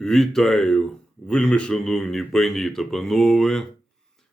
Вітаю, вельми шановні пані та панове.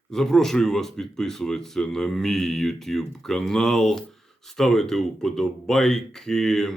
Запрошую вас підписуватися на мій YouTube канал, ставити вподобайки,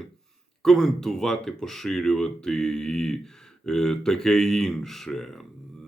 коментувати, поширювати і е, таке інше.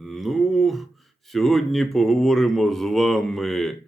Ну, сьогодні поговоримо з вами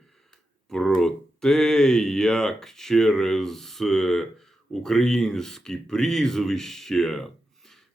про те, як через е, українські прізвища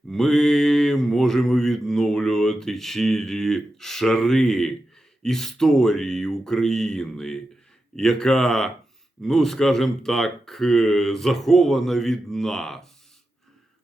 ми можемо відновлювати цілі шари історії України, яка, ну, скажімо так, е, захована від нас.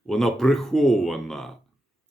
Вона прихована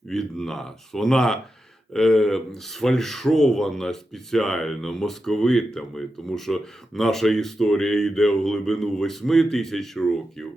від нас. Вона е, сфальшована спеціально московитами, тому що наша історія йде в глибину 8 тисяч років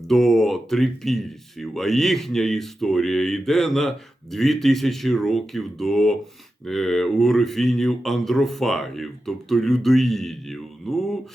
до трипільців, а їхня історія йде на 2000 років до е, угрофінів андрофагів, тобто людоїдів. Ну,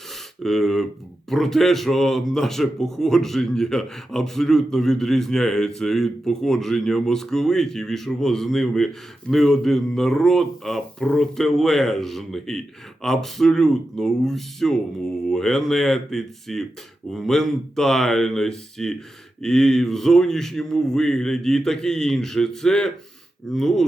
е, про те, що наше походження абсолютно відрізняється від походження московитів, і що ми з ними не один народ, а протилежний абсолютно у всьому, в генетиці, в ментальності і в зовнішньому вигляді, і таке інше. Це ну,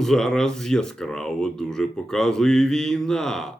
зараз яскраво дуже показує війна.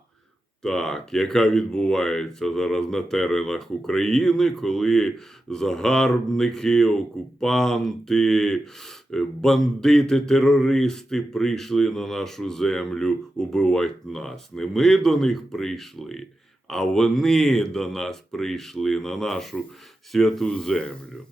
Так, яка відбувається зараз на теренах України, коли загарбники, окупанти, е, бандити, терористи прийшли на нашу землю убивати нас. Не ми до них прийшли, а вони до нас прийшли на нашу святу землю.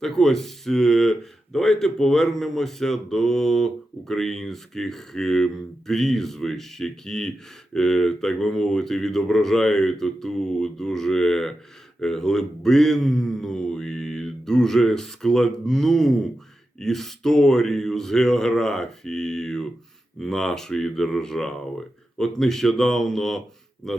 Так ось, е, давайте повернемося до українських е, прізвищ, які, е, так би мовити, відображають ту дуже е, глибинну і дуже складну історію з географією нашої держави. От нещодавно, на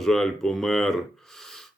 жаль, помер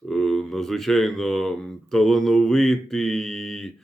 е, надзвичайно талановитий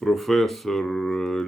професор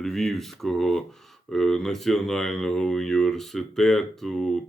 Львівського е, національного університету,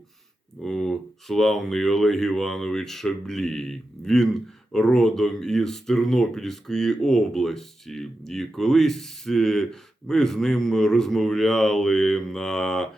славний Олег Іванович Шаблій. Він родом із Тернопільської області. І колись е, ми з ним розмовляли на е,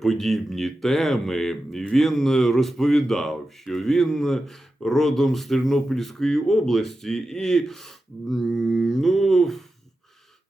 подібні теми. Він розповідав, що він родом з Тернопільської області і ну,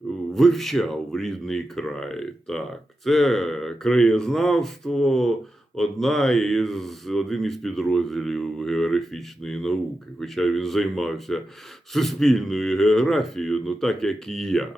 вивчав рідний край. Так, це краєзнавство. Одна із один із підрозділів географічної науки, хоча він займався суспільною географією, ну так як і я.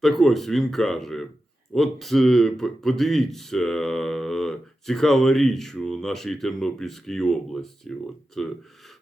Так ось він каже: от е, подивіться, е, цікава річ у нашій Тернопільській області. От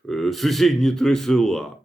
е, сусідні три села.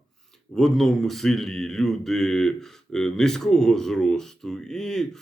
В одному селі люди низького зросту і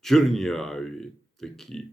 чорняві такі.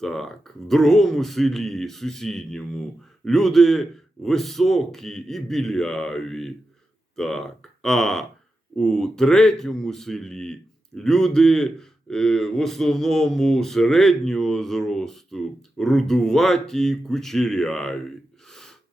Так, в другому селі, сусідньому, люди високі і біляві. Так. А у третьому селі люди е, в основному середнього зросту, рудуваті і кучеряві.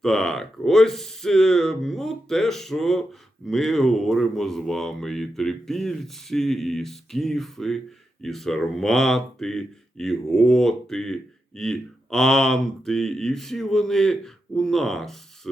Так, ось е, ну, те, що ми говоримо з вами: і трипільці, і скіфи, і сармати, і готи, і анти, і всі вони у нас е,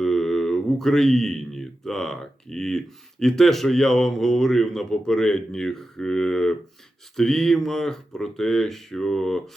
в Україні. Так. І, і те, що я вам говорив на попередніх е, стрімах, про те, що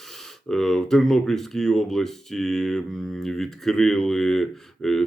е, в Тернопільській області відкрили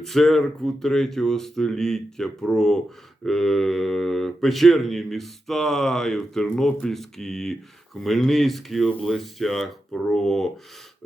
церкву третього століття, про печерні міста і в Тернопільській, Хмельницькій областях, про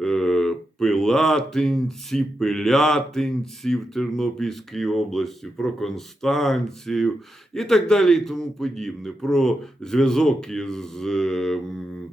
е, Пилатинці, Пилятинці в Тернопільській області, про Констанцію і так далі, і тому подібне. Про зв'язок із, е,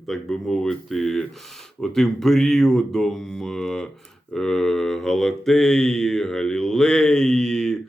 так би мовити, отим періодом е, е, Галатеї, Галілеї,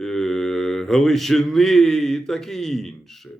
е, Галичини і таке інше.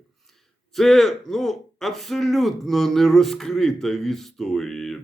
Це ну, абсолютно не розкрита в історії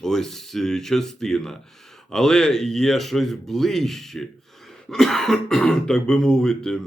ось частина. Але є щось ближче, так би мовити,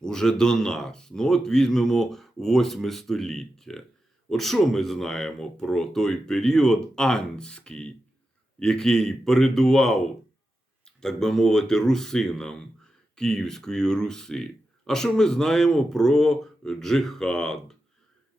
уже до нас. Ну, от візьмемо 8 століття. От що ми знаємо про той період анський, який передував, так би мовити, русинам Київської Руси? А що ми знаємо про джихад,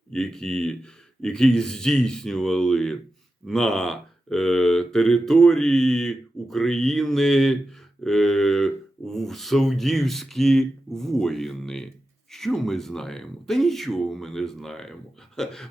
який, який здійснювали на е, території України е, в саудівські воїни? Що ми знаємо? Та нічого ми не знаємо.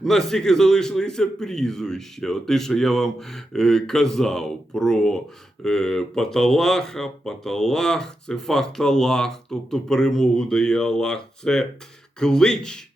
У нас тільки залишилися прізвища. Те, що я вам е, казав про е, Паталаха, Паталах, це Фахталах, тобто перемогу дає Аллах. Це клич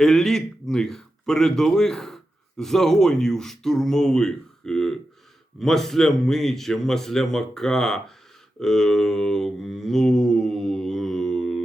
елітних передових загонів штурмових е, Маслямича, Маслямака, е, ну,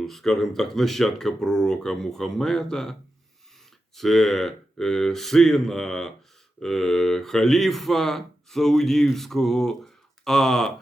е, скажімо так, нащадка пророка Мухаммеда, це сина халіфа Саудівського, а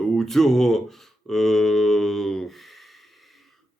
у цього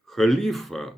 халіфа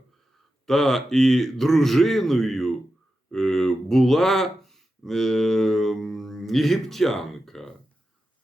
та і дружиною е, була е, єгиптянка,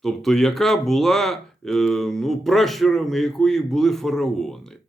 тобто яка була е, ну, пращурами якої були фараони.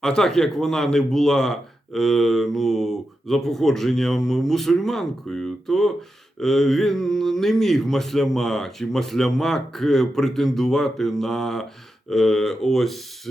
А так як вона не була ну, за походженням мусульманкою, то він не міг масляма чи маслямак претендувати на ось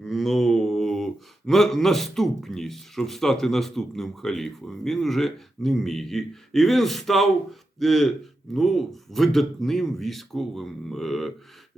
ну, на, наступність, щоб стати наступним халіфом. Він вже не міг. І, він став е, ну, видатним військовим е,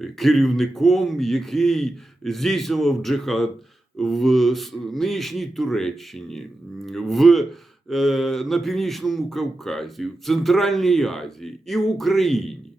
керівником, який здійснював джихад в нинішній Туреччині, в, е, на Північному Кавказі, в Центральній Азії і в Україні.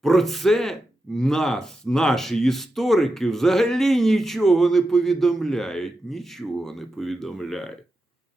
Про це нас, наші історики, взагалі нічого не повідомляють. Нічого не повідомляють.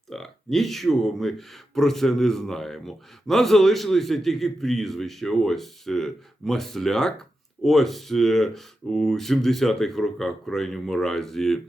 Так, нічого ми про це не знаємо. У нас залишилися тільки прізвища. Ось е, Масляк. Ось е, у 70-х роках, в крайньому разі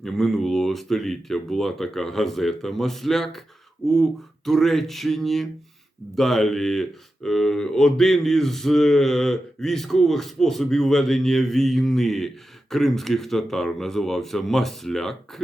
минулого століття, була така газета Масляк у Туреччині. Далі е, один із е, військових способів ведення війни кримських татар називався Масляк.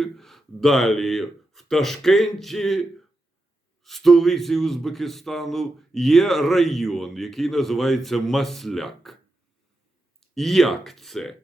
Далі в Ташкенті, столиці Узбекистану, є район, який називається Масляк. Як це?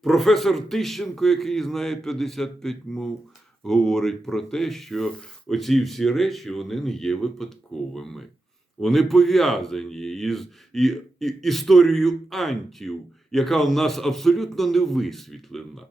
Професор Тищенко, який знає 55 мов, говорить про те, що оці всі речі вони не є випадковими. Вони пов'язані із і, і, історією антів, яка у нас абсолютно не висвітлена.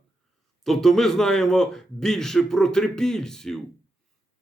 Тобто ми знаємо більше про трипільців,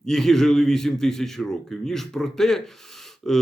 які жили 8 тисяч років, ніж про те, е,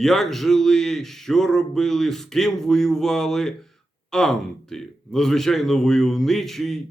як жили, що робили, з ким воювали анти. Надзвичайно войовничий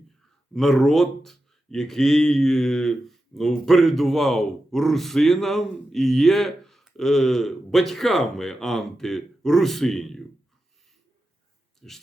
народ, який е, ну, передував русинам і є е, батьками антирусинів.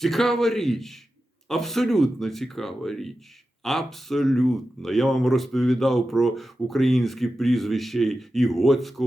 Цікава річ, абсолютно цікава річ. Абсолютно. Я вам розповідав про українські прізвища і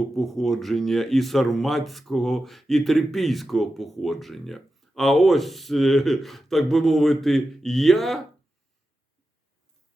походження, і сарматського, і трипільського походження. А ось, е, так би мовити, я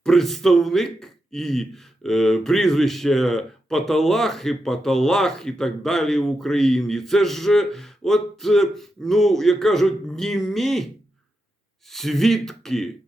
представник і е, прізвище Паталах і Паталах і так далі в Україні. Це ж, е, от, е, ну, як кажуть, німі свідки,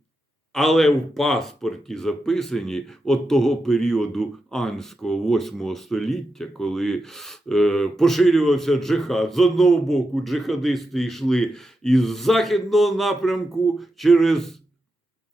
але в паспорті записані от того періоду анського 8 століття, коли е, поширювався джихад. З одного боку, джихадисти йшли із західного напрямку через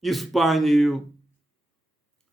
Іспанію,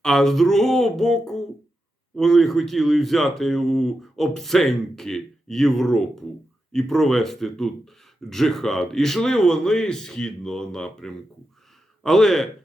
а з другого боку вони хотіли взяти у обценьки Європу і провести тут джихад. Ішли вони з східного напрямку. Але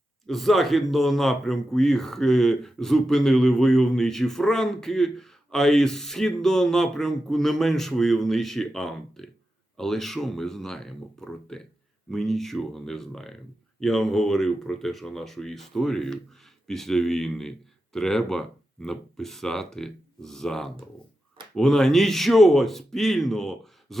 з західного напрямку їх е, зупинили войовничі франки, а із східного напрямку не менш войовничі анти. Але що ми знаємо про те? Ми нічого не знаємо. Я вам говорив про те, що нашу історію після війни треба написати заново. Вона нічого спільного з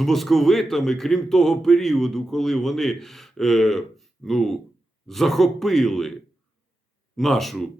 московитами, крім того періоду, коли вони е, ну, захопили нашу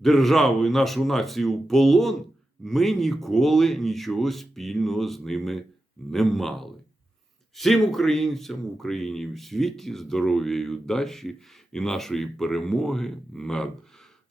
державу і нашу націю в полон, ми ніколи нічого спільного з ними не мали. Всім українцям в Україні в світі здоров'я і удачі і нашої перемоги над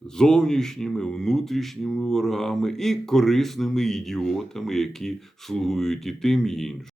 зовнішніми, внутрішніми ворогами і корисними ідіотами, які слугують і тим, і іншим.